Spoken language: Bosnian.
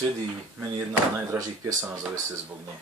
sjedi meni jedna od najdražih pjesama zove se zbog nje.